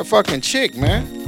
a fucking chick, man. The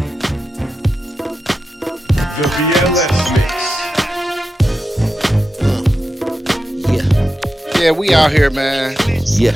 BLS mix. Yeah. Yeah, we out here, man. Yeah.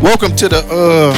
Welcome to the uh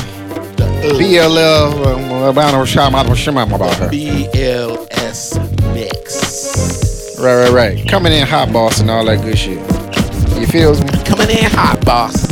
The uh, BLL uh, about about. BLS mix. Right, right, right. Coming in hot boss and all that good shit. You feels me? Coming in hot, boss.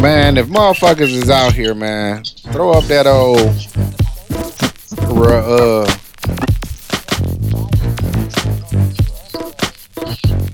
Man, if motherfuckers is out here, man, throw up that old uh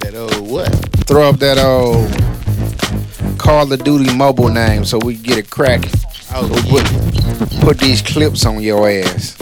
That old what? throw up that old Call of Duty mobile name so we can get it cracking. Oh, Put, put these clips on your ass.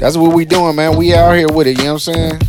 That's what we doing, man. We out here with it, you know what I'm saying?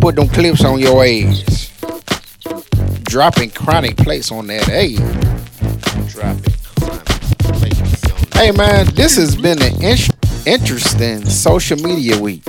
Put them clips on your ass. Dropping chronic plates on that. Hey. dropping chronic plates on Hey man, this has been an in- interesting social media week.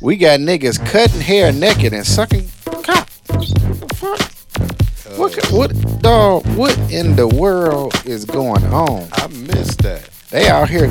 We got niggas cutting hair naked and sucking cock. What the fuck? What, uh, what, dog? What in the world is going on? I missed that. They out here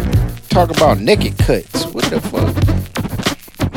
talk about naked cuts. What the fuck?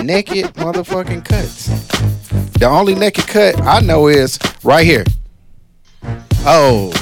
Naked motherfucking cuts. The only naked cut I know is right here. Oh.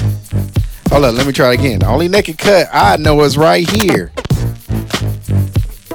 Hold on, let me try it again. The only naked cut I know is right here.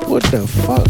What the fuck?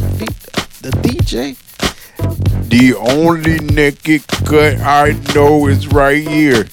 The DJ? The only naked cut I know is right here.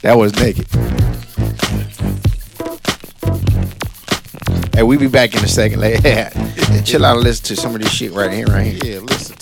That was naked. Hey, we be back in a second. Chill out and listen to some of this shit right here, right here. Yeah, listen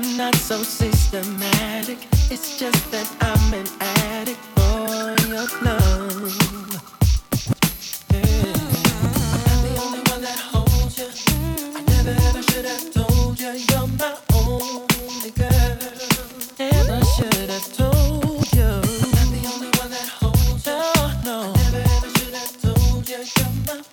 I'm not so systematic. It's just that I'm an addict for your love.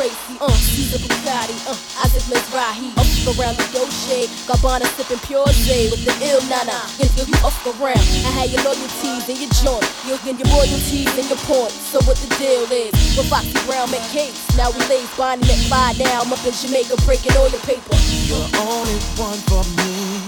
Tracy, uh, Caesar Bugatti, uh, Isaac Mizrahi. Up around the Dolce, Gabbana sipping pure J with the ill nana. You, you, up around. I had your loyalties in your joint, you get your royalties and your points. So what the deal is? With Foxy Brown cakes. Now we lays Bonnie McFly now. I'm up in Jamaica breaking all your paper. You're the only one for me.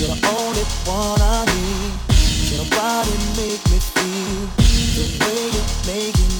You're the only one I need. Can nobody make me feel the way you're making me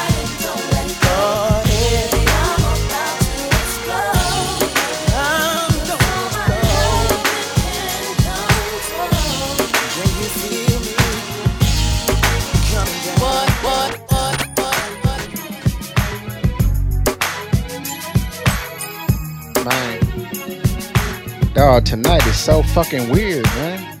Tonight is so fucking weird, man.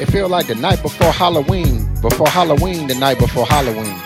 It feel like the night before Halloween. Before Halloween, the night before Halloween.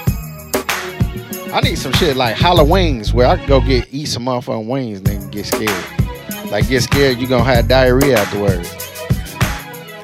I need some shit like Halloweens where I can go get eat some motherfucking wings and then get scared. Like get scared, you gonna have diarrhea afterwards.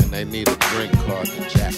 And they need a drink called the Jack.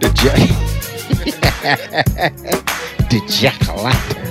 The jack. the jack.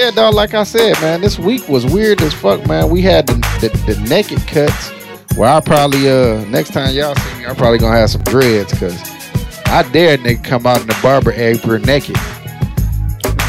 Yeah, dog. Like I said, man, this week was weird as fuck, man. We had the the, the naked cuts. Where I probably uh next time y'all see me, I'm probably gonna have some dreads, cause I dare nigga come out in the barber apron naked.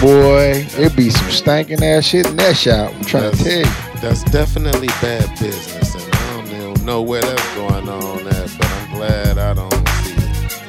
Boy, it'd be some stinking ass shit in that shop. I'm trying to tell you. That's definitely bad business, and I don't even know where that's going on at, but I'm glad I don't see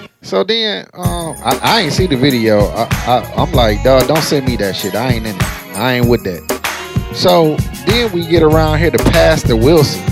it. So then, um, I, I ain't see the video. I, I, I'm like, dog, don't send me that shit. I ain't in it. I ain't with that. So then we get around here to Pastor Wilson,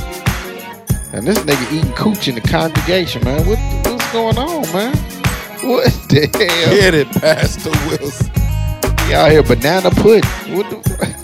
and this nigga eating cooch in the congregation, man. What what's going on, man? What the hell? Get it, Pastor Wilson. He out here banana pudding. What the? Hey,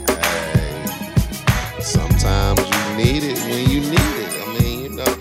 sometimes you need it when you need it. I mean, you know,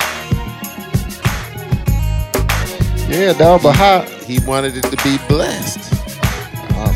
Yeah, dog. But how? he wanted it to be blessed.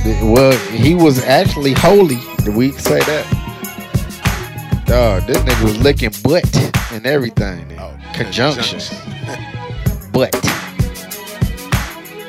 Well, he was actually holy. Did we say that? Dog, this nigga was licking butt and everything. Oh, Conjunction. Butt.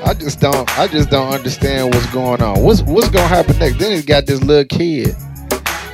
I just don't. I just don't understand what's going on. What's What's gonna happen next? Then he's got this little kid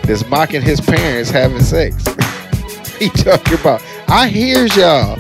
that's mocking his parents having sex. he talking about. I hears y'all,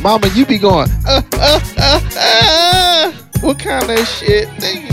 mama. You be going. Uh, uh, uh, uh. What kind of shit, nigga?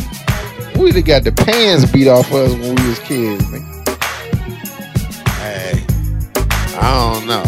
We done got the pants beat off us when we was kids, nigga. Hey, I don't know.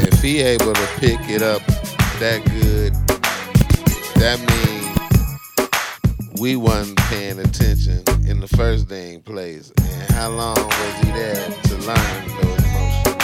If he able to pick it up that good, that means we wasn't paying attention in the first dang place. And how long was he there to learn those motions?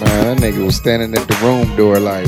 Man, that nigga was standing at the room door like,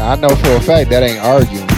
I know for a fact that ain't arguing.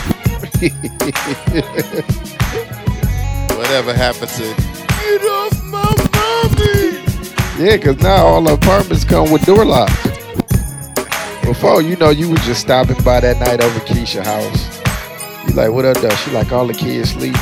Whatever happened to get off my mommy? yeah, cause now all the apartments come with door locks. Before, you know, you was just stopping by that night over Keisha house. You like, what up, though? She like, all the kids sleep.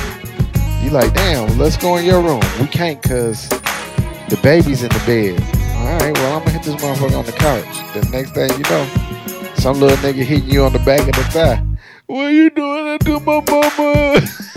You like, damn, let's go in your room. We can't cause the baby's in the bed. All right, well, I'm gonna hit this motherfucker on the couch. The next thing you know, some little nigga hitting you on the back of the thigh. What you doing to my mama?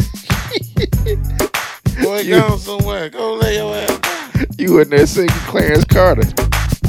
Boy, You- go somewhere. Go lay your ass down. You in there singing Clarence Carter.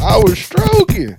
I was stroking.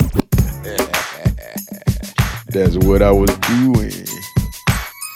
That's what I was doing.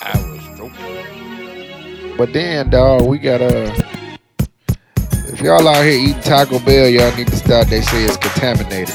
I was stroking. But then, dog, we gotta. If y'all out here eating Taco Bell, y'all need to stop. They say it's contaminated.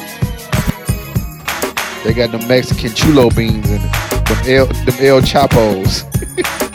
They got the Mexican chulo beans in it. Them El, them El Chapos.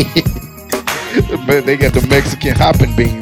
they got the Mexican hopping beans.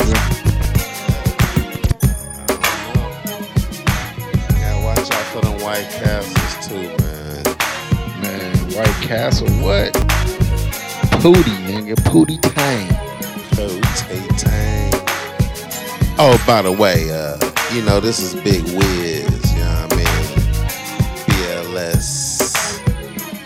Gotta watch out for them White Castles too, man. Man, White Castle, what? Pootie, nigga. Pootie Tang. Oh, Tay-Tang. Oh, by the way, uh, you know, this is Big Wiz, you know what I mean? BLS.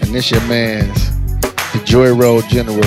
And this your man's the Joy Road General,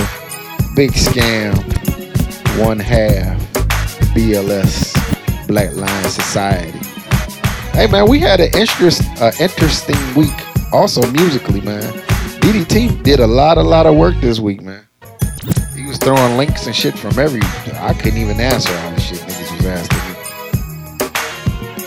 Big Scam, One Half, BLS, Black Lion Society. Hey man, we had an interest, uh, interesting week. Also musically, man. DDT did a lot, a lot of work this week, man. He was throwing links and shit from every. I couldn't even answer all the shit niggas was asking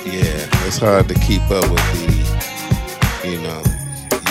me. Yeah, it's hard to keep up with the, you know,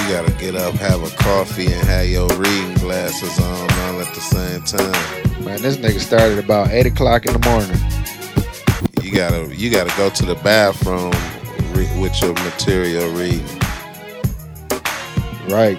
gotta get up, have a coffee, and have your reading glasses on all at the same time. Man, this nigga started about eight o'clock in the morning. You gotta, you gotta go to the bathroom re- with your material reading. Right.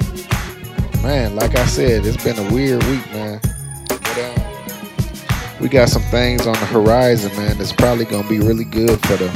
Man, like I said, it's been a weird week, man. But um, we got some things on the horizon, man, that's probably gonna be really good for the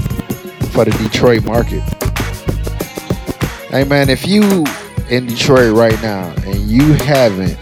for the Detroit market. Hey man, if you in Detroit right now and you haven't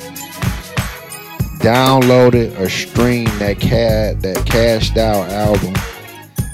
downloaded or streamed that cat that cashed out album,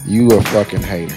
you a fucking hater.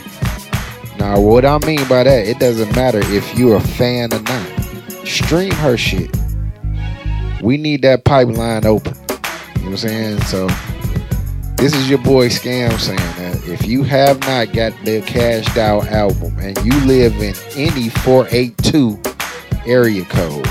Now what I mean by that, it doesn't matter if you're a fan or not stream her shit. We need that pipeline open. You know what I'm saying? So this is your boy Scam saying that if you have not got the cashed out album and you live in any 482 area code,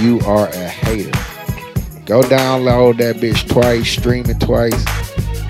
you are a hater. Go download that bitch twice, stream it twice.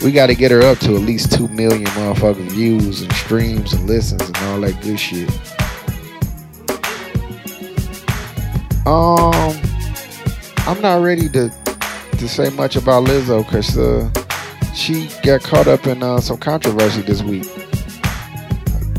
We got to get her up to at least 2 million motherfucking views and streams and listens and all that good shit. Um, I'm not ready to to say much about Lizzo because uh, she got caught up in uh, some controversy this week.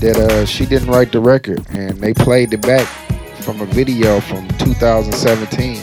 That uh, she didn't write the record, and they played it back from a video from 2017,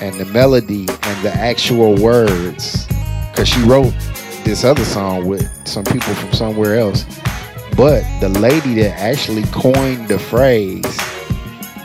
and the melody and the actual words, because she wrote this other song with some people from somewhere else. But the lady that actually coined the phrase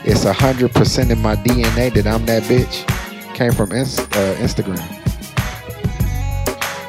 it's a hundred percent in my DNA that I'm that bitch. Came from Inst- uh, Instagram.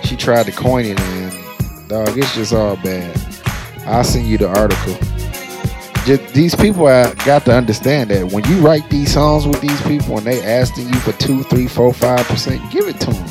She tried to coin it, and dog, it's just all bad. I'll send you the article. Just, these people I got to understand that when you write these songs with these people and they asking you for two, three, four, five percent, give it to them.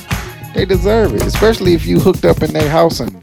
They deserve it, especially if you hooked up in their house and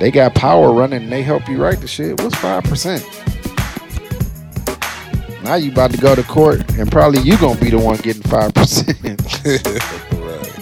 they got power running and they help you write the shit. What's five percent? Now you about to go to court, and probably you gonna be the one getting five percent. right.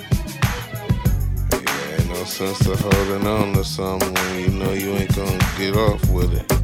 Yeah, ain't no sense to holding on to something when you know you ain't gonna get off with it.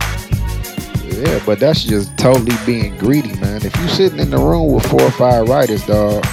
Yeah, but that's just totally being greedy, man. If you sitting in the room with four or five writers, dog,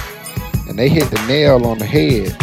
and they hit the nail on the head,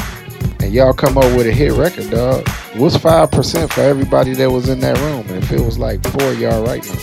and y'all come up with a hit record, dog, what's five percent for everybody that was in that room? And if it was like four of y'all writing,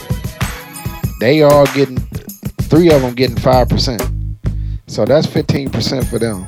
they all getting three of them getting five percent. So that's fifteen percent for them,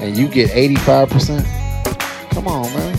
and you get eighty-five percent. Come on, man.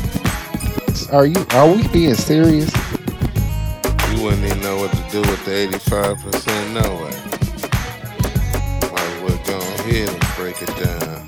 Are you? Are we being serious? You wouldn't even know what to do with the 85% no way. Might well go ahead and break it down.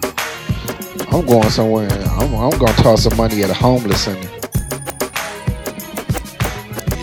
I'm going somewhere. I'm, I'm going to toss some money at a homeless center.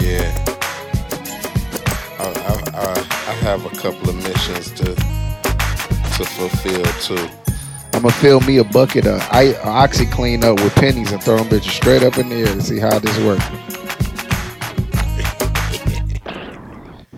Yeah. I, I, I, I have a couple of missions to to fulfill too. I'm gonna fill me a bucket of I, OxiClean up with pennies and throw them bitches straight up in the air to see how this works.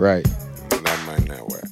Right. That might not work.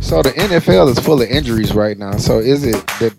So the NFL is full of injuries right now. So is it that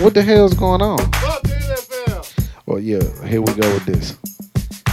what the hell is going on? Fuck the NFL. Well, yeah, here we go with this.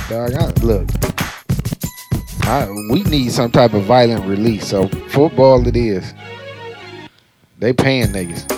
Dog, I, look, I, we need some type of violent release. So football it is. They paying niggas.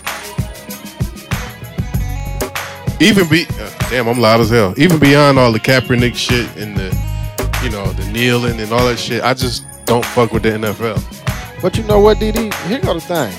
Even be uh, damn, I'm loud as hell. Even beyond all the Kaepernick shit and the, you know, the kneeling and all that shit, I just don't fuck with the NFL. But you know what, DD? Here go the thing.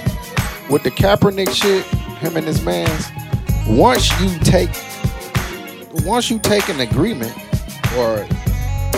With the Kaepernick shit, him and his mans, once you take once you take an agreement or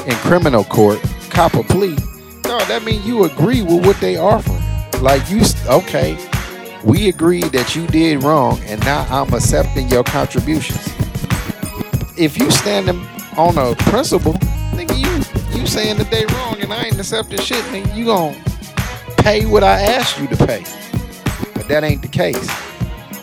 in criminal court, cop a plea, no, that means you agree with what they offer. Like you okay, we agree that you did wrong and now I'm accepting your contributions. If you standing on a principle, nigga, you you saying that they wrong and I ain't accepting shit, nigga, you gon' pay what I asked you to pay. But that ain't the case.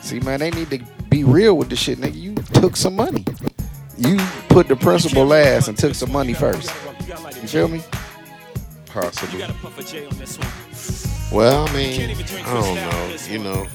See, man, they need to be real with the shit, nigga. You took some money. You put the principal last and took some money first. You feel me? Possibly. Well, I mean, I don't know. You know,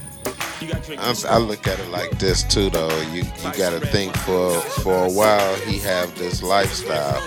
I'm, I look at it like this too, though. You you got to think for for a while he have this lifestyle,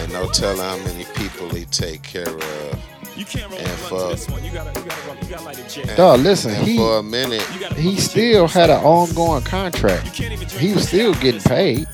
and no telling how many people he take care of. And for and, Dog, listen, he for a minute, he still had an ongoing contract. He was still getting paid.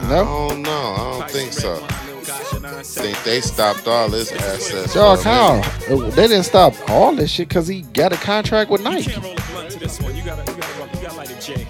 I No, don't know. I don't think so. I think they stopped all his assets. dog, for a how. They didn't stop all this shit because he got a contract with Nike.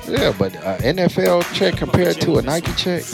Yeah, but uh, NFL check compared to a Nike check,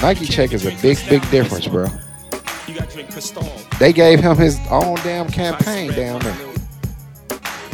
Nike check is a big, big difference, bro. They gave him his own damn campaign down there.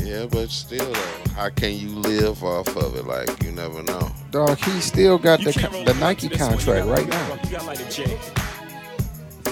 Yeah, but still, though, how can you live off of it? Like you never know. Dog, he still got the the Nike contract right now.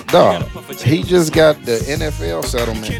Dog, he just got the NFL settlement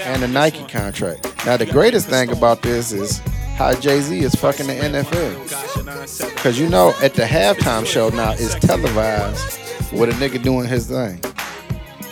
and the Nike contract. Now, the greatest thing about this is how Jay Z is fucking the NFL. Because you know, at the halftime show now, it's televised with a nigga doing his thing.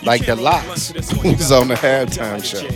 Like the locks was on the halftime show.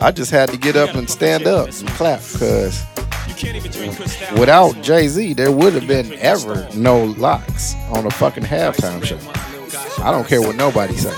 I just had to get up and stand up and clap because without Jay Z, there would have been ever no locks on a fucking halftime show. I don't care what nobody say.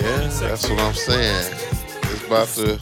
Yeah, that's what I'm saying. It's about to,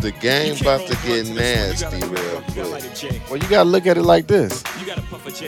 the game about to get nasty real quick. Well, you gotta look at it like this: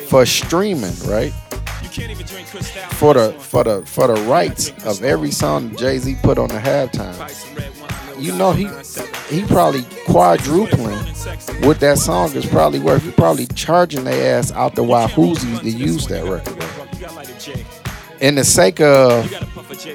for streaming, right? For the for the for the rights of every song Jay Z put on the halftime, you know he he probably quadrupling what that song is probably worth. He probably charging their ass out the wahoozies to use that record. bro. In the sake of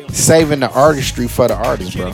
saving the artistry for the artist, bro.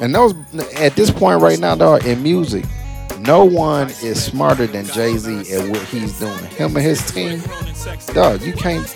And those at this point right now, dog, in music, no one is smarter than Jay Z at what he's doing. Him and his team, dog, you can't.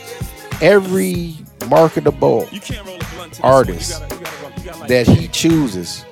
Every marketable artist that he chooses,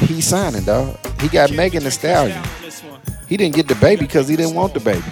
he's signing, dog. He got Megan Thee Stallion. He didn't get the baby because he didn't want the baby.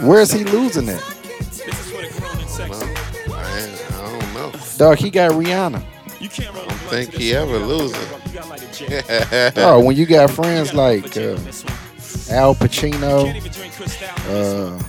Where's he losing at? No, I, I don't know. Dog, he got Rihanna. I don't think he ever loses. Oh, when you got friends like uh, Al Pacino, uh,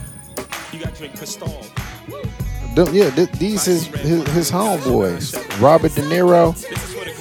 them- yeah, th- these his, his his homeboys, Robert De Niro,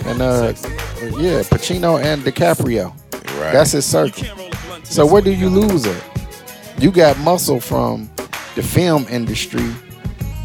and uh, yeah, Pacino and DiCaprio. Right. That's his circle. So where do you lose at? You got muscle from the film industry.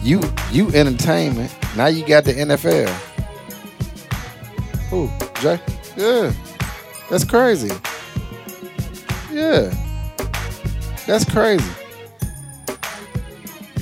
You you entertainment. Now you got the NFL. Who? Jay? Yeah. That's crazy. Yeah. That's crazy.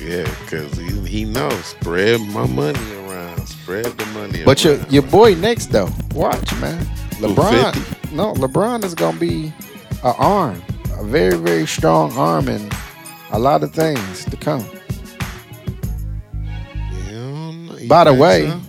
Yeah, because he, he knows. Spread my money around. Spread the money But your around. your boy next though, watch man. LeBron, 50? no, LeBron is gonna be a arm, a very very strong arm, and a lot of things to come. You don't know. You By the way, so?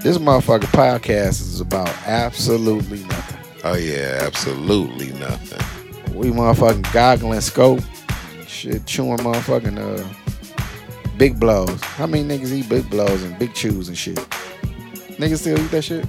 this motherfucker podcast is about absolutely nothing. Oh, yeah, absolutely nothing. We motherfucking goggling scope, shit, chewing motherfucking uh, big blows. How many niggas eat big blows and big chews and shit? Niggas still eat that shit?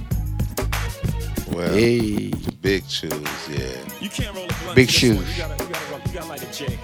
Well, Hey. the big shoes, yeah. You can't roll a blunt Big to shoes. You gotta, you gotta, roll- you gotta light a J.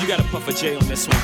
You gotta puff a J on this one.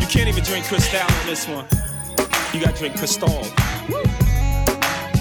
You can't even drink Cristal on this one. You gotta drink Cristal.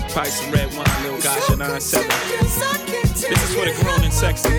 Probably some red wine, little gosh, and 9-7. This is for the grown and sexy.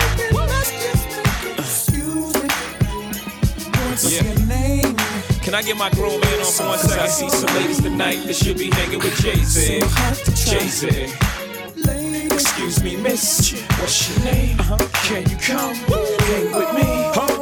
Yeah. Can I get my grown man on for one second? I see some ladies tonight that should be hanging with Jay Z. Jay Z. Excuse me, miss. What's your name? Uh-huh. Can you come hang with me?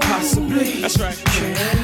Possibly. That's right. Can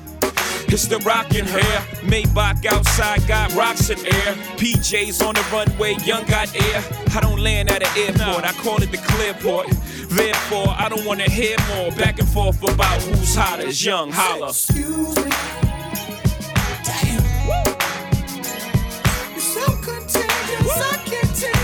It's the rockin' hair. Maybach outside got rocks in air. PJs on the runway, young got air. I don't land at an airport, I call it the clearport. Therefore, I don't wanna hear more back and forth about who's hotter. Young holla. Excuse me.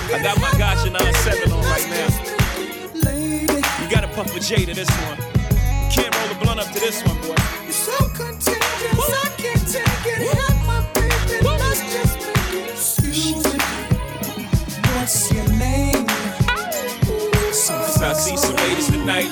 I got my gotcha 9-7 on right now. You gotta puff a J to this one. Can't roll a blunt up to this one, boy. Cause I see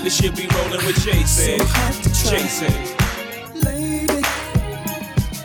that should be rolling with Jason. Lady,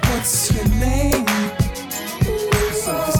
what's your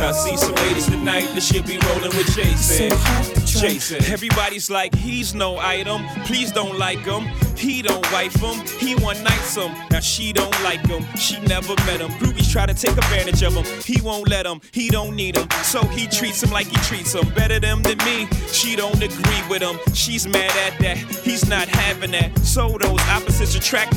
I see some ladies tonight that should be rolling with Jason. Jason. Everybody's like, he's no item. Please don't like him. He don't wife him. He one nights him. Now she don't like him. She never met him. Groupies try to take advantage of him. He won't let him. He don't need him. So he treats him like he treats him. Better them than me. She don't agree with him. She's mad at that. He's not having that. So those opposites attract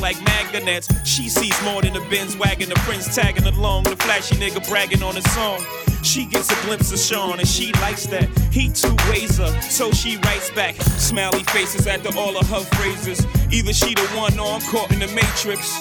like magnets. She sees more than a Benz wagon. The friends tagging along. The flashy nigga bragging on his song. She gets a glimpse of Sean and she likes that. He too ways her, so she writes back. Smiley faces after all of her phrases. Either she the one or I'm caught in the matrix.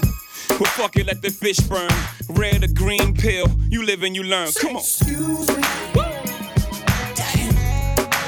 Well, fuck it, let the fish burn. Red or green pill, you live and you learn. Come on. Woo.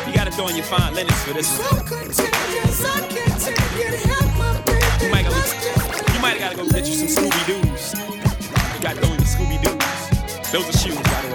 You gotta throw in your fine linens for this one. You might, gotta, you might gotta go get you some Scooby Doo's. You gotta throw in your Scooby Doo's. Those are shoes, by the way.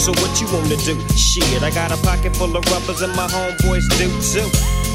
So what you wanna do? Shit, I got a pocket full of rubbers and my homeboys do too.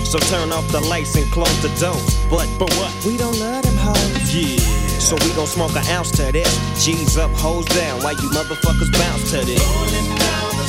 So turn off the lights and close the doors. But but what? We don't love them hoes. Yeah. So we gon' smoke an ounce to this. G's up, hoes down. Why you motherfuckers bounce to this. Rolling down the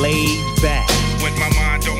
Laid back. With my mind on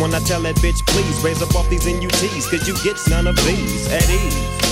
when I tell that bitch, please raise up off these NUTs, cause you get none of these at ease.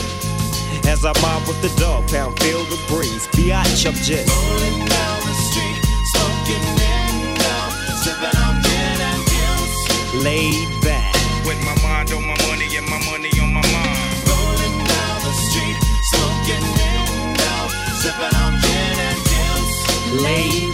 As I mob with the dog pound, feel the breeze. Biatch, I'm just Rolling down the street, smoking indo, sipping on gin and juice. laid back. With my mind on my money and my money on my mind. Rolling down the street, smoking indo, sipping on gin and juice. laid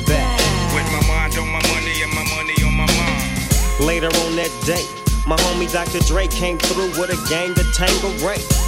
Later on that day, my homie Dr. Dre came through with a gang to Tango Ray.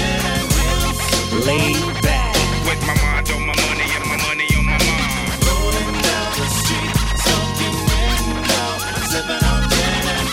Laid back. With my mind on my money and my money on my mind. Rolling down the street, smoking indo, sipping on gin and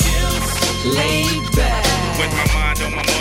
laid back. With my mind on my money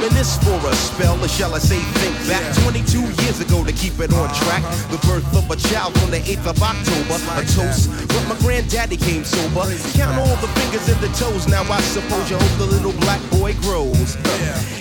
reminisce for a spell, or shall I say think back 22 years ago to keep it on track. The birth of a child on the 8th of October, a toast. But my granddaddy came sober. Count all the fingers and the toes, now I suppose you hope the little black boy grows.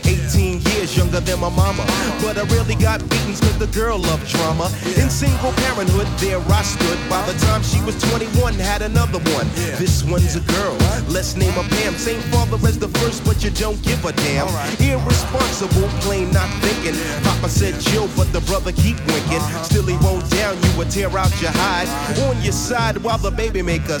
18 years younger than my mama, but I really got beatings cause the girl loved drama. In single parenthood, there I stood. By the time she was 21, had another one. This one's a girl, let's name a Pam. Same father as the first, but you don't give a damn. Irresponsible, plain not thinking. Papa said chill, but the brother keep winking. Uh-huh. Still he won't down you or tear out your hide. Uh-huh. On your side while the baby make a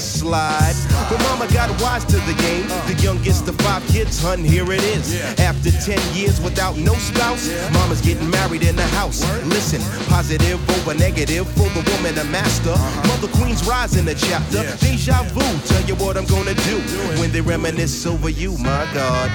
slide. Uh-huh. But mama got wise to the game. The youngest of five kids, hun, here it is. After 10 years without no spouse, mama's getting married in the house. Listen, positive over negative for the woman a master. Mother Queen's rise in the chapter. Deja vu, tell you what I'm gonna do when they reminisce over you, my God.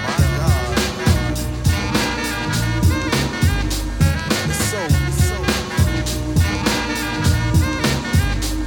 It's so, it's so,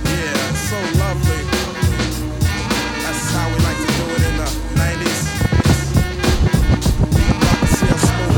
yeah, so lovely. That's how we like to do it in the 90s. Still smooth,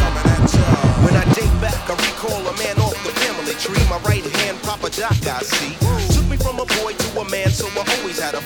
coming at ya. When I date back, I recall a man off the family tree. My right hand, Papa Doc, I see. Took me from a boy to a man, so I always had a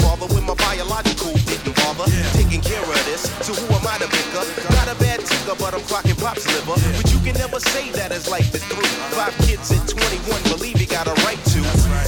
but pop's liver. But you can never say that his life is through. Five kids at 21, believe he got a right to.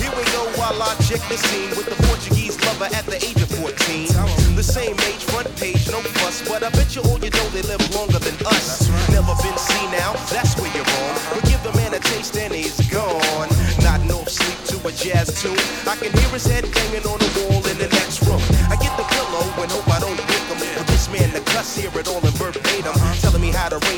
Here we go while I check the scene with the Portuguese lover at the age of 14. The same age, front page, no fuss, but I bet you all you know they live longer than us. Never been seen now, that's where you're wrong. But give the man a taste and he's gone. Not off sleep to a jazz tune. I can hear his head banging on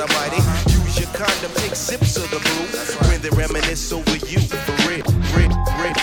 Almighty. Use your condom, take sips of the brew. When they reminisce over you. For real, real, real.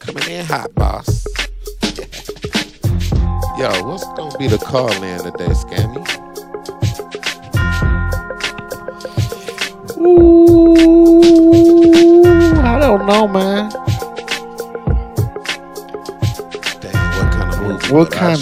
Coming in hot, boss. Yo, what's gonna be the call in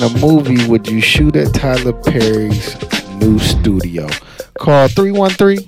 What would I kind of shoot? movie would you shoot at Tyler Perry's new studio? Call 313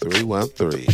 313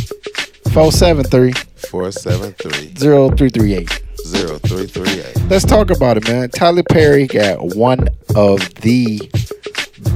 473 473 0338. 0338. Let's talk about it, man. Tyler Perry got one of the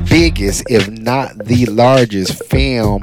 biggest, if not the largest, film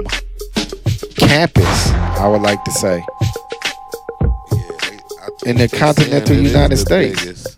campus, I would like to say. In the continental saying it is United States.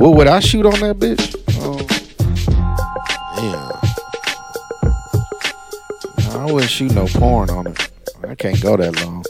What would I shoot on that bitch? Oh, Damn. I wouldn't shoot no porn on it. I can't go that long.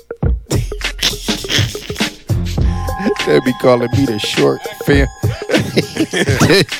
They'd be calling me the short film.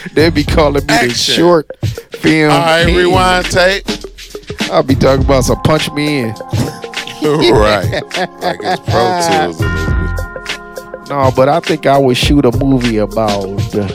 They'd be calling me the short Film. All right, rewind tape. I'll be talking about some punch me in. right. Like it's Pro Tools. No, but I think I would shoot a movie about a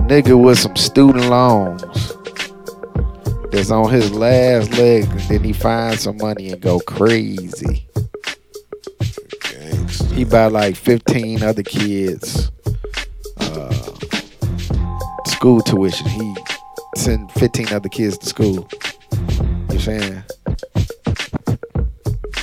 nigga with some student loans that's on his last leg, and then he finds some money and go crazy. Gangsta. He buy like 15 other kids uh, school tuition. He send 15 other kids to school. You saying?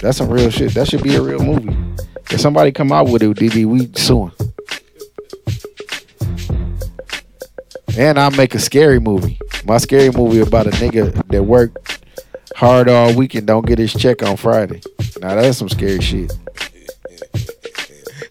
That's some real shit. That should be a real movie. If somebody come out with it, DD, we suing. And I'll make a scary movie. My scary movie about a nigga that worked hard all week and don't get his check on Friday. Now that's some scary shit.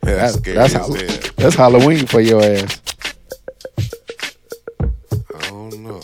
That's That- scary that's, hell. that's Halloween for your ass. I don't know.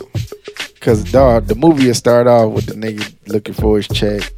Cause dog, the movie will start off with the nigga looking for his check,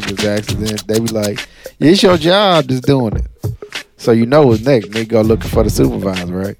his accident. They be like, "It's your job just doing it." So you know what's next. Nigga go looking for the supervisor, right?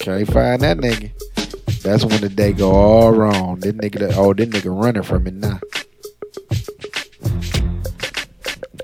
Can't find that nigga. That's when the day go all wrong. This nigga, that- oh, this nigga running from it now.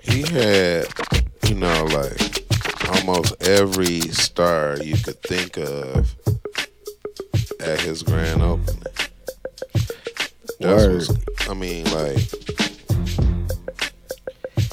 He had, you know, like almost every star you could think of at his grand opening. That's Word. what's, I mean, like,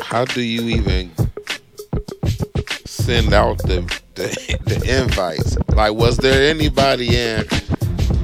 how do you even send out the, the the invites? Like, was there anybody in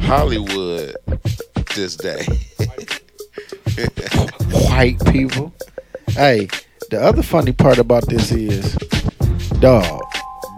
Hollywood this day? White people. Hey, the other funny part about this is, dog,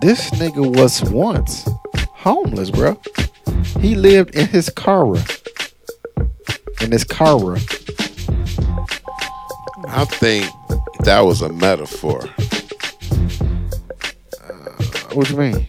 this nigga was once homeless, bro. He lived in his car. In his car. I think that was a metaphor. Uh, what do you mean?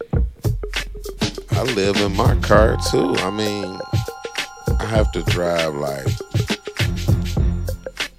I live in my car too. I mean, I have to drive like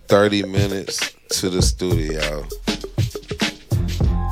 30 minutes to the studio,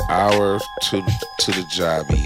hour to to the jobby.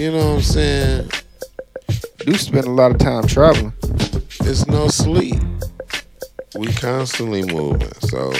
You know what I'm saying? Do spend a lot of time traveling. It's no sleep. We constantly moving, so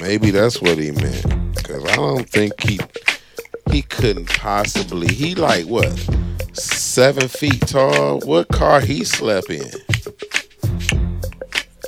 maybe that's what he meant. Cause I don't think he he couldn't possibly. He like what seven feet tall. What car he slept in?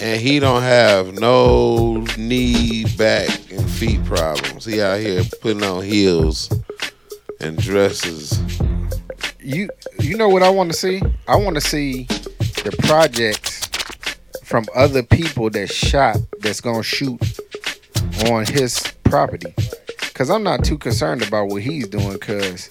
And he don't have no knee, back, and feet problems. He out here putting on heels and dresses. You you know what I want to see? I want to see the projects from other people that shot that's gonna shoot on his property. Cause I'm not too concerned about what he's doing. Cause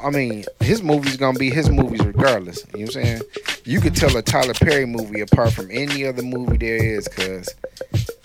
I mean, his movie's gonna be his movies regardless. You know what I'm saying? You could tell a Tyler Perry movie apart from any other movie there is, cause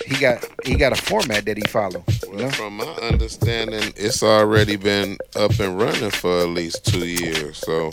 he got he got a format that he follow. Know? From my understanding, it's already been up and running for at least two years. So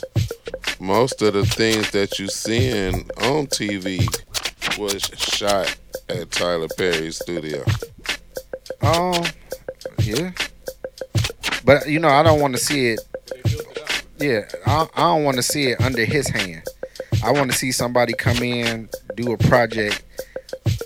most of the things that you seeing on TV was shot at Tyler Perry's studio. Um, yeah. But you know, I don't want to see it. Yeah, I, I don't want to see it under his hand. I want to see somebody come in, do a project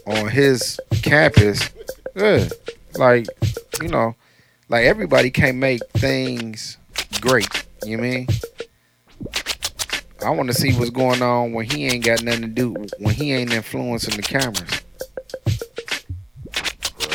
on his campus. Yeah, like you know, like everybody can't make things great. You know I mean? I want to see what's going on when he ain't got nothing to do, when he ain't influencing the cameras.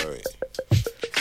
Right.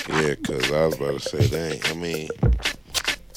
Yeah, because I was about to say, dang, I mean,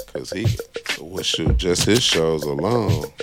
because he would shoot just his shows alone.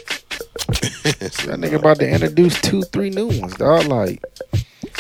That nigga about to introduce two, three new ones, dog. Like,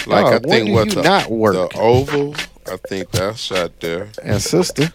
Like I dog, when think what the, not work? the Oval, I think that's shot there. and sister,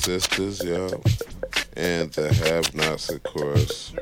Sisters, yeah. And the have nots, of course.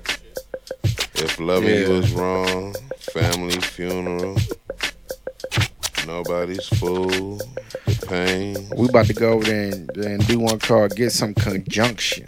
If loving yeah. you is wrong, family funeral. Nobody's fool. The pain. We about to go over there and, and do one called Get Some Conjunction.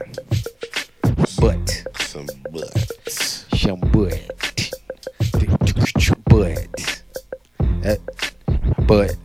But. Some buts. Some but. But. That, but.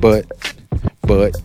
But. But.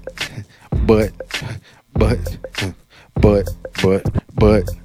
But. But. But. But. But. but.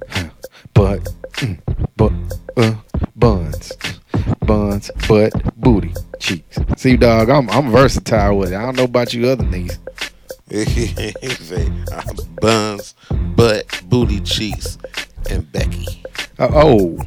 See, dog, I'm I'm versatile with it. I don't know about you other niggas. he say buns, butt, booty cheeks, and Becky. Uh, oh,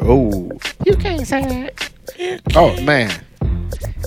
oh, you can't say that. Oh man,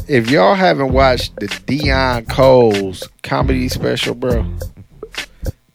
if y'all haven't watched the Deon Cole's comedy special, bro,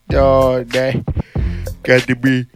dog, that got to be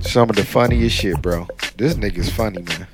some of the funniest shit, bro. This nigga's funny, man.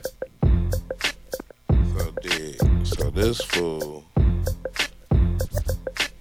This fool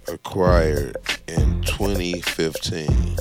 acquired in 2015.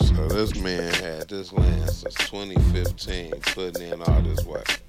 So this man had this land since 2015, putting in all this work.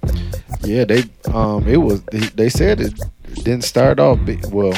Yeah, they um, it was they, said it didn't start off big. Well,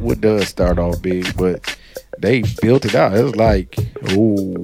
what does start off big, but they built it out. It was like, oh,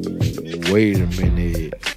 wait a minute.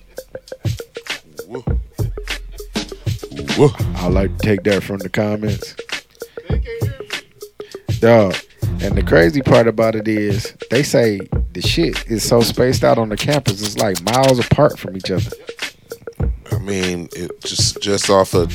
I like to take that from the comments. Dog. And the crazy part about it is they say the shit is so spaced out on the campus, it's like miles apart from each other. I mean, it just just off of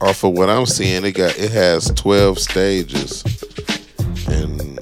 off of what I'm seeing, it got it has 12 stages, and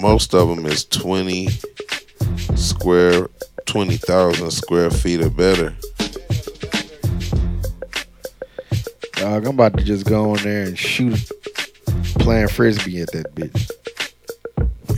most of them is 20 square, 20,000 square feet or better. Dog, I'm about to just go in there and shoot playing frisbee at that bitch.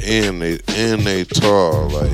And they and they tall like.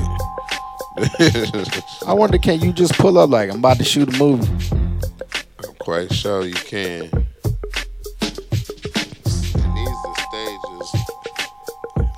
I wonder, can you just pull up like I'm about to shoot a movie? I'm quite sure you can. And these are stages.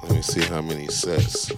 Let me see how many sets.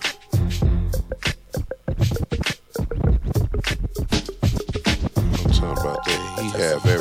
I'm talking about that. He have bank.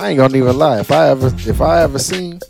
I ain't gonna even lie. If I ever, if I ever seen,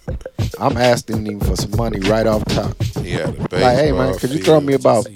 I'm asking him for some money right off top. Yeah, had Like, hey man, baseball could you throw me about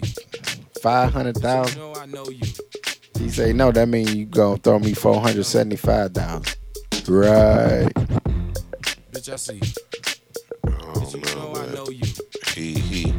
five hundred thousand? He say no. That mean you gonna throw me four hundred seventy five thousand. Right. Bitch, I see. Oh, I don't know, man. He he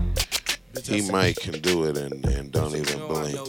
he might can do it and, and don't even blink.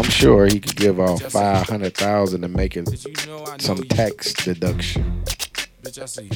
I'm sure he could give off five hundred thousand and make it some tax deduction. Bitch, I see.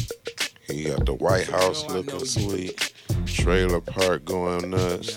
He got the White House looking sweet, trailer park going nuts,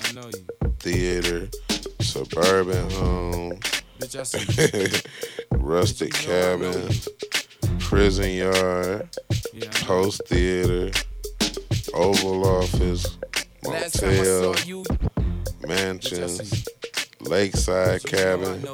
theater, suburban homes, Bitch, I see. rustic cabins, prison yard, post theater, Oval Office, Last time I motel, mansions, lakeside cabin,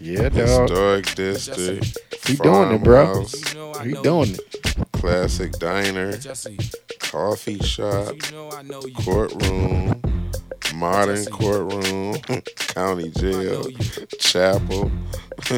Yeah, dog. historic district, He doing it, bro. farmhouse, He doing it. classic diner, coffee shop, courtroom, modern courtroom, county jail, chapel.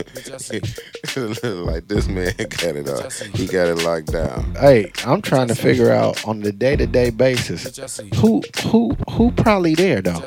like this man got it all. He got it locked down. Hey, I'm trying to figure out on the day to day basis who who who probably there though.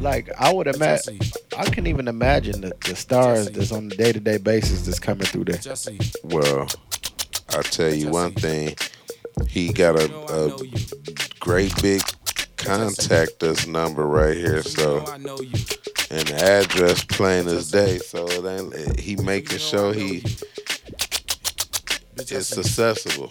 Like I would imagine, I can't even imagine the, the stars that's on the day to day basis that's coming through there. Well, I'll tell you one thing. He got a, a great big contact us number right here, so and the address plain as day. So it ain't, he making sure he it's accessible.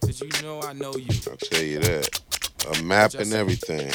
Cause you know I know you. I'll tell you that. A map and everything.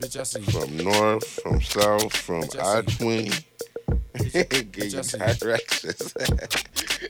Bitch, I see. From north, from south, from I twenty. Give you directions.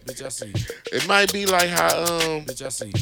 Bitch, I see. it might be like how um Bitch, I see.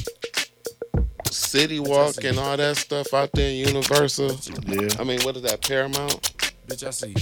City Walk and all that stuff out there in Universal. Yeah. I mean, what is that, Paramount? Bitch, I see.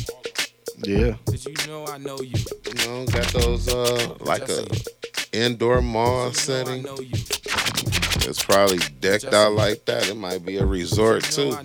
Yeah. Cause you know I know you. You know, got those uh like a indoor mall setting. It's probably decked out like that. It might be a resort too.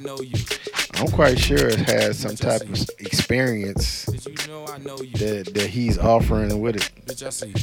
I'm quite sure it has some type of experience that that he's offering with it. Bitch, I see.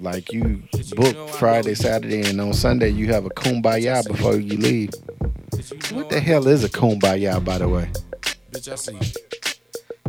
Like you book Friday, Saturday, and on Sunday you have a kumbaya before you leave. What the hell is a kumbaya, by the way? Bitch, I see.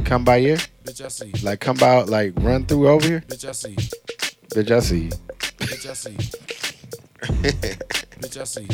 Come by here? Bitch, I see. Like come by, like run through over here? Bitch, I see. Bitch, I see. you. Bitch, I see. Bitch, I see.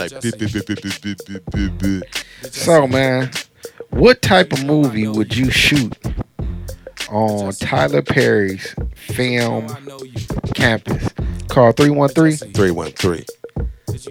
Like, "Bit, bit, bit, bit, bit, bit, bit, bit, bit." So man, what type of movie would you shoot on Tyler Perry's film campus? Call 313 313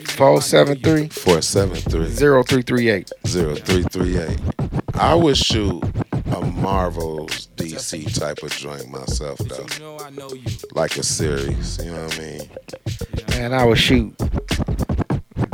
473 473 0338. 0338. I would shoot a Marvel's DC type of joint myself, though. Like a series, you know what I mean? Man, I would shoot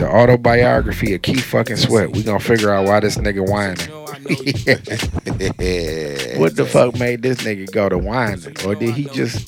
the autobiography of Keith fucking Sweat. We gonna figure out why this nigga whining. what the fuck made this nigga go to whining? Or did he just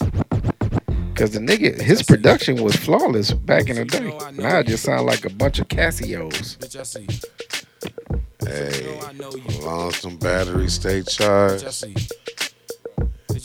Cause the nigga, his production was flawless back in the day. Now it just sound like a bunch of Casios. Hey, long some batteries stay charged,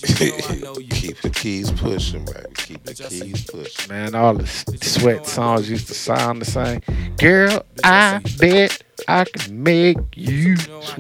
keep the keys pushing, baby. Keep the keys pushing. Man, all the sweat songs used to sound the same. Girl, I bet I can make you sweat.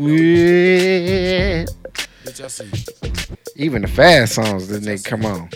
Even the fast songs, this nigga come on.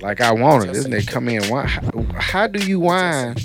Like I wanted, this nigga come in. Why, how, how do you whine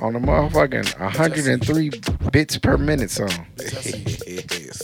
on a motherfucking 103 beats per minute song?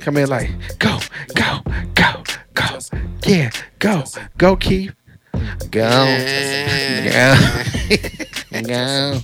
Come in like, go, go, go, go. Yeah, go, go, Keith. Go, go, go,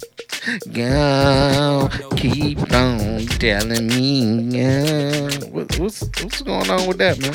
go. Keep on telling me. Yeah. What, what's what's going on with that, man?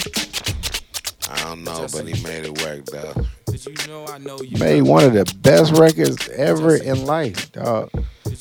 I don't know, but he made it work, though. Made one of the best records ever in life, dog.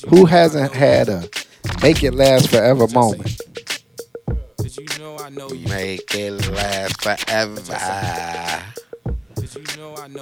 Who hasn't had a make it last forever moment? Make it last forever.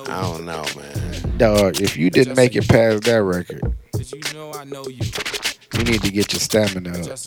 I don't know, man. Dog, if you didn't make it past that record, you need to get your stamina up.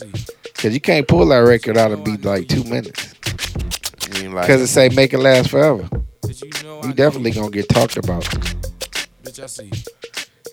Cause you can't pull that record out and be like two minutes. I like, Cause it say make it last forever. You definitely gonna get talked about.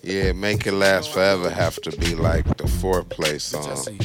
yeah, make it last forever have to be like the foreplay song.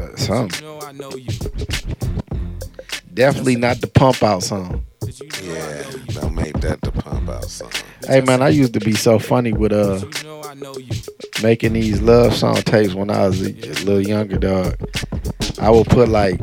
Uh, something. Definitely not the pump out song. Yeah, don't make that the pump out song. Hey man, I used to be so funny with uh making these love song tapes when I was a, a little younger dog. I would put like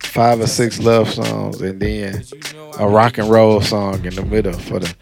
five or six love songs and then a rock and roll song in the middle for the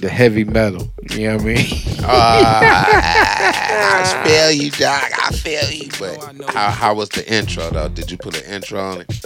the heavy metal. You know what I mean? Ah, I feel you, Doc. I feel you. But how, how was the intro, though? Did you put an intro on it?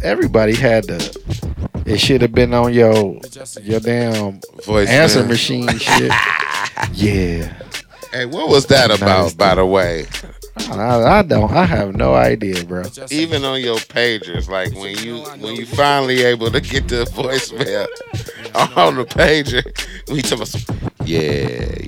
Everybody had the it should have been on your your damn Voice answer machine shit. Yeah. Hey, what was that about, by the way? I, I don't I have no idea, bro. Even on your pagers, like when you when you finally able to get the voicemail on the pager, we talk about some, yeah,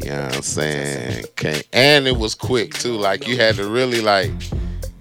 you know what I'm saying? Okay. And it was quick too. Like you had to really like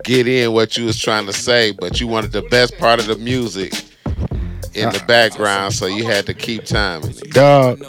get in what you was trying to say, but you wanted the best part of the music in the background, so you had to keep timing it. Dog,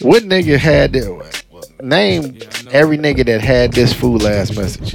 what nigga had that? Name every nigga that had this fool ass message.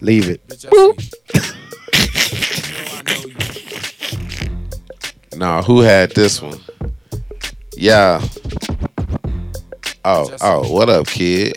Leave it. No, who had this one? Yeah. Oh, oh, what up, kid?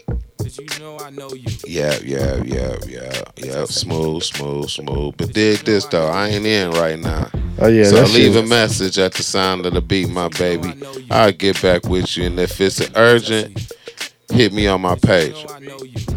Yeah, yeah, yeah, yeah, yeah. Smooth, smooth, smooth. But dig this though, I ain't in right now. Oh yeah, so leave shit- a message at the sound of the beat, my baby. I'll get back with you, and if it's urgent, hit me on my page.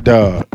Dog,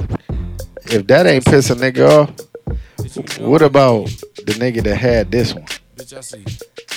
if that ain't piss a nigga off, what about the nigga that had this one?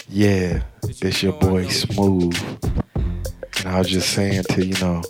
Yeah, this your boy Smooth. And I was just saying to you know,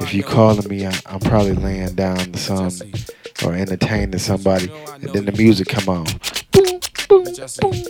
if you calling me, I, I'm probably laying down something or entertaining somebody, and then the music come on. Boom, boom, boom,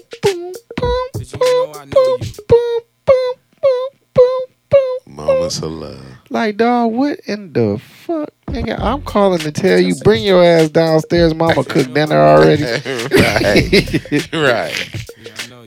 Love. Like, dog, what in the fuck? Nigga, I'm calling to tell you, bring your ass downstairs. Mama cooked dinner already. right, right.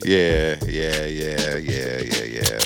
Yeah, yeah, yeah, yeah, yeah, yeah.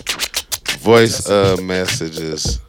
Voice uh messages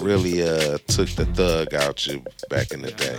really uh took the thug out you back in the day.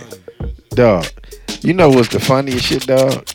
Dog, you know what's the funniest shit, dog?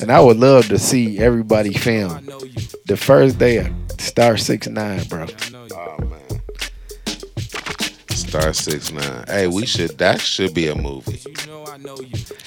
And I would love to see everybody film the first day of Star Six Nine, bro. Oh man. Star Six Nine. Hey, we should that should be a movie.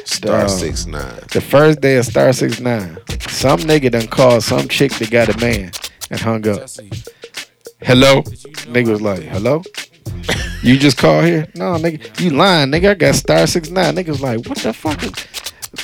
Star Dog. Six Nine. The first day of Star Six Nine, some nigga done called some chick that got a man and hung up. Hello? Nigga was like, hello? You just call here? No, nigga, you lying, nigga. I got Star Six Nine. Nigga was like, what the fuck? Is...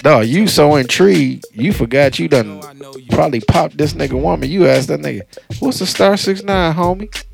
Dog, you so intrigued, you forgot you done probably popped this nigga woman. You asked that nigga, what's the Star Six Nine, homie?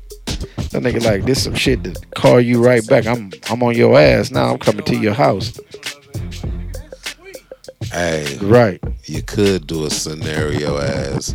That nigga like, this some shit to call you right back. I'm I'm on your ass now. I'm coming to your house. Hey, Right. you could do a scenario as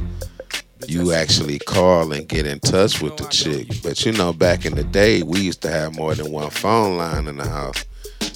you actually call and get in touch with the chick. But you know, back in the day, we used to have more than one phone line in the house.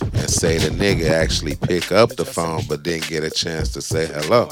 And say the nigga actually pick up the phone but didn't get a chance to say hello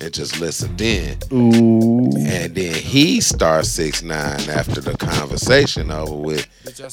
and just listened in. Ooh. And then he star six nine after the conversation over with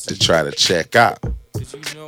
to try to check out.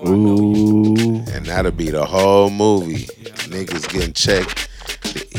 Ooh. And that'll be the whole movie. Niggas getting checked.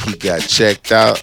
He got checked out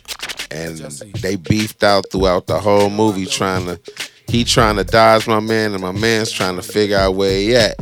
and they beefed out throughout the whole movie trying to he trying to dodge my man and my man's trying to figure out where he at.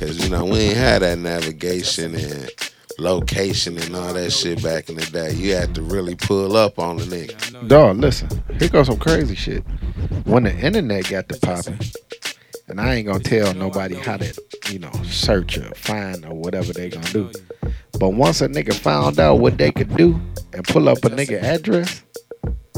Cause you know, we ain't had that navigation and location and all that shit back in the day. You had to really pull up on the nigga. Dog, listen. Here goes some crazy shit. When the internet got to popping, and I ain't gonna tell nobody how to, you know, search or find or whatever they gonna do. But once a nigga found out what they could do and pull up a nigga address,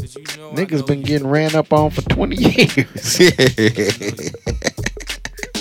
niggas been getting ran up on for 20 years.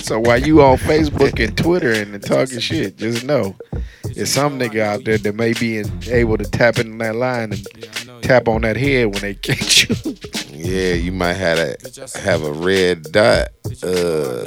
so while you on Facebook and Twitter and talking shit, just know there's some nigga out there that may be able to tap in that line and tap on that head when they catch you. Yeah, you might have a have a red dot uh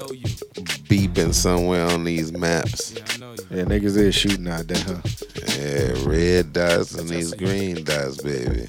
beeping somewhere on these maps. Yeah, niggas is shooting out there, huh? Yeah, red dots and these green dots, baby.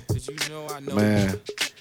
Man,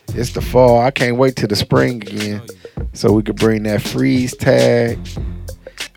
it's the fall. I can't wait till the spring again, so we could bring that freeze tag,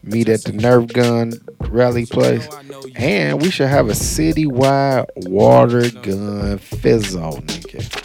meet at the Nerf gun rally place, and we should have a citywide water gun fizzle, nigga.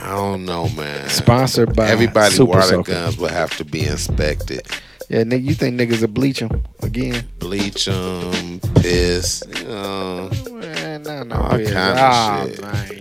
I don't know, man. Sponsored by Everybody Super water Soaker. guns will have to be inspected. Yeah, nigga, you think niggas will bleach them again? Bleach them, piss, you know, Man, nah, no, all kind Ah, of shit. man,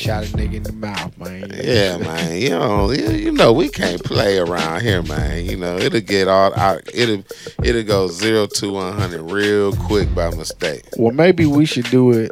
shot a nigga in the mouth, man. Yeah, man. You know, you you know, we can't play around here, man. You know, it'll get all out. It'll it'll go zero to one hundred real quick by mistake. Well, maybe we should do it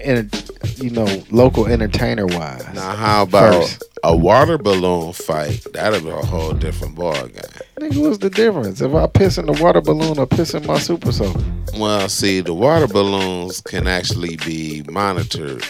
in, you know, local entertainer wise. Now, how about First. a water balloon fight? That'll be a whole different ball game. Nigga, what's the difference? If I piss in the water balloon or piss in my super soaker? Well, see, the water balloons can actually be monitored,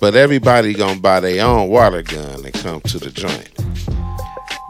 but everybody gonna buy their own water gun and come to the joint.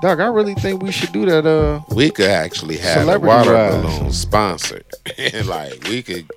Dog, I really think we should do that. Uh, We could actually have a water wise. balloon sponsored. And like we could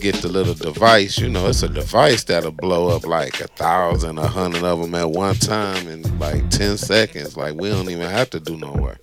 get the little device. You know, it's a device that'll blow up like a thousand, a hundred of them at one time in like ten seconds. Like we don't even have to do no work.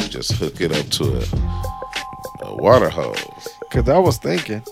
We just hook it up to a, a water hose. cause I was thinking.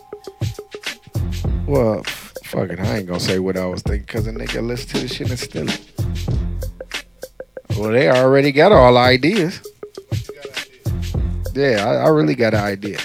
Well, f- fuck it, I ain't gonna say what I was thinking, cause a nigga listen to this shit and steal it. Well, they already got all ideas. Yeah, I, I really got an idea.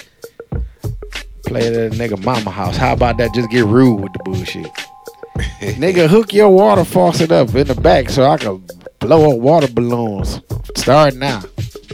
Play it at a nigga mama house. How about that? Just get rude with the bullshit. nigga, hook your water faucet up in the back so I can blow up water balloons. Start now.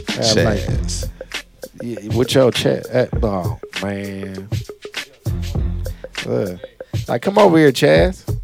Have like- Chaz. yeah, with your chat. Oh man. Uh, like, come over here, Chaz.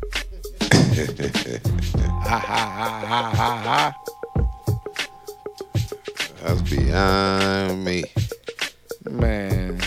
ha ha ha ha ha ha. That's beyond me. Man,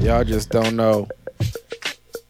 y'all just don't know.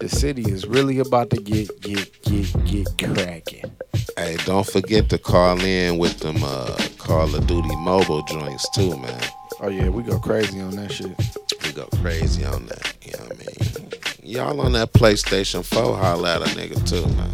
The city is really about to get get get get cracking. Hey, don't forget to call in with them uh, Call of Duty mobile joints too, man. Oh yeah, we go crazy on that shit. We go crazy on that. You know what I mean? Y'all on that PlayStation 4, holla at a nigga too, man.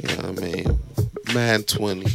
You know what I mean? Man 20,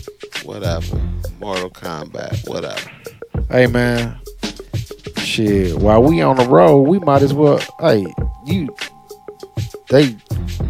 whatever. Mortal Kombat, whatever. Hey man, shit. While we on the road, we might as well. Hey, you. They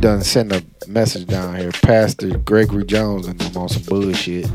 done send a message down here, Pastor Gregory Jones and them on some bullshit.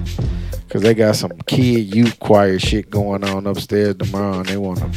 Cause they got some kid youth choir shit going on upstairs tomorrow, and they wanna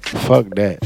fuck that.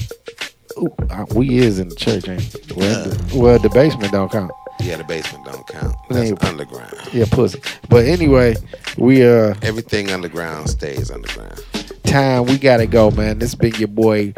Ooh, uh, we is in the church, ain't we? Well, the, well, the basement don't count. Yeah, the basement don't count. That's ain't- underground. Yeah, pussy. But anyway, we uh Everything underground stays underground. time we gotta go, man. This been your boy,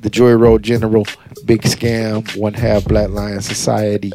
the Joy Road General, Big Scam, One Half Black Lion Society.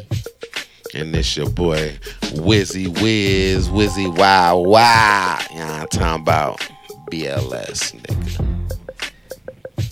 And this your boy, Wizzy Wiz, Wizzy Wow Wow. You know what I'm talking about? BLS, nigga.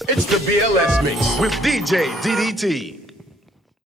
It's the BLS mix with DJ DDT.